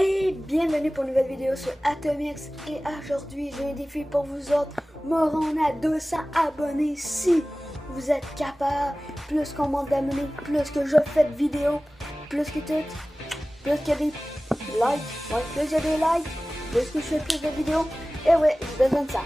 Et bienvenue pour une nouvelle vidéo sur Atomix. Et aujourd'hui j'ai un défi pour vous autres. Moron à 200 abonnés si vous êtes capable. Plus qu'on monte d'abonnés, plus que je fais de vidéos Plus que tout Plus qu'il y a des likes plus il des likes Plus que je fais plus de vidéos. Et ouais, j'ai besoin de ça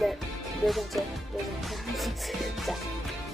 Le, besoin de ça, besoin de ça.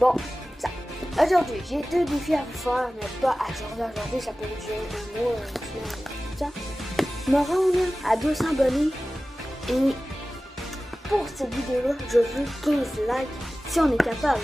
Bon, Aujourd'hui, j'ai deux défis à vous faire, mais pas aujourd'hui. Aujourd'hui, ça peut durer un mois, une semaine, ça. Me rendre à 200 abonnés. Et pour cette vidéo-là, je veux 15 likes si on est capable.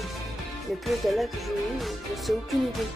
Le plus de likes que j'ai eu, je aucune idée.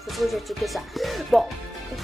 Faut que je checker ça. Bon,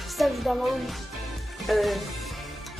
ça vous demande. Euh,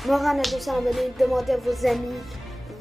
me à 200 abonnés, demandez à vos amis,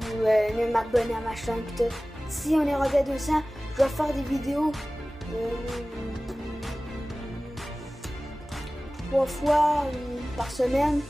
vous euh, m'abonner à ma chaîne, tout. Si on est rendu à 200, je vais faire des vidéos trois fois euh, par semaine.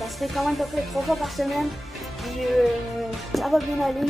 Ça serait quand même à peu près trois fois par semaine. Et euh, ça va bien aller.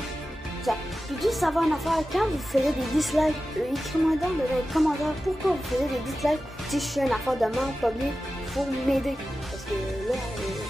Ça. Puis juste savoir une affaire, quand vous faites des dislikes, euh, écrivez-moi dans les commentaires pourquoi vous faites des dislikes. Si je suis une affaire de mort, pas bien, faut m'aider. Parce que là, euh,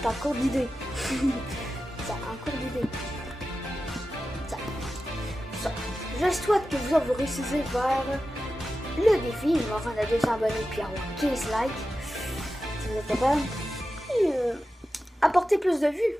j'ai encore d'idées. ça, encore d'idées. Je souhaite que vous vous réussissez vers le défi. Va rendre à 200 abonnés puis avoir 15 likes. Si vous êtes capable. Et euh, apporter plus de vues.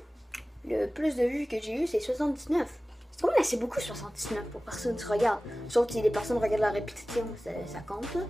Le plus de vues que j'ai eu, c'est 79. C'est quand même assez beaucoup 79 pour personne qui regarde. Sauf si les personnes regardent la répétition, ça, compte.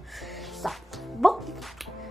Ça. Bon,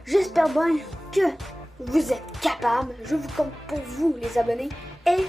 j'espère bien que vous êtes capables. Je vous compte pour vous, les abonnés. Et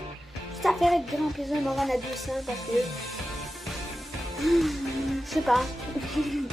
ça ferait grand plaisir de me rendre à 200 parce que je sais pas. je suis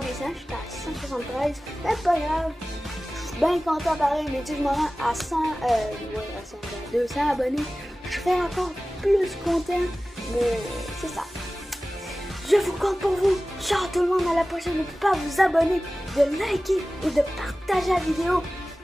des 100, je suis à 173. Mais pas grave. Je suis bien content pareil, mais me rends à 100, euh, ouais, à 100, 200 abonnés, je serai encore plus content. Mais c'est ça. Je vous compte pour vous. Ciao tout le monde, à la prochaine. N'oubliez pas vous abonner, de liker et de partager la vidéo.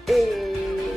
Et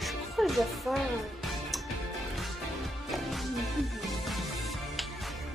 je crois que je vais faire...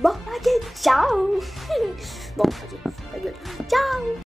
Bon, ok, ciao Bon, ok, ta gueule. Ciao